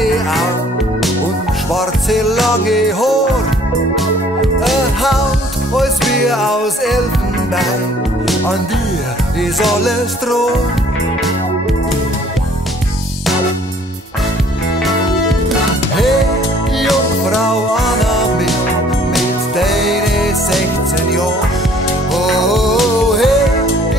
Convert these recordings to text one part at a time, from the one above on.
grüne Augen und schwarze lange Haar. Eine Haut als wir aus Elfenbein, an dir ist alles dran.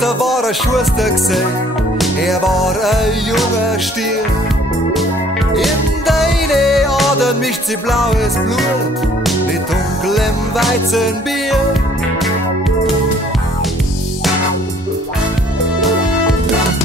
Vater war ein Schuster gesehen, er war ein junger Stier. In deine Adern mischt sie blaues Blut mit dunklem Weizenbier.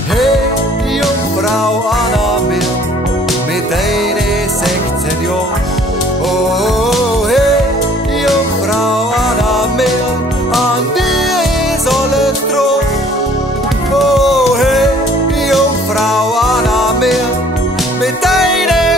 Hey, Jungfrau Anna Mir, mit deine 16 Jahren.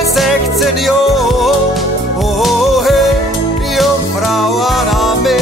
16 Jahren. Oh, hey, Jungfrau Anna Mir,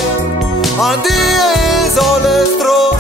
an dir ist alles droh.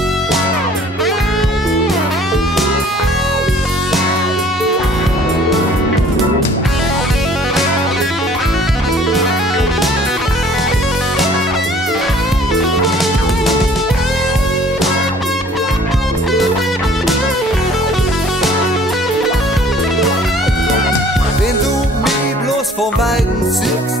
Vom Weiden siehst,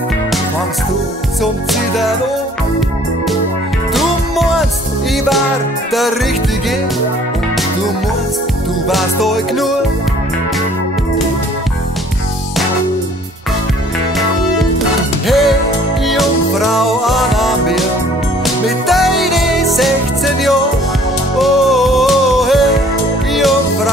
fangst du zum Zittern an. Du meinst, ich war der Richtige. Du meinst, du warst euch genug.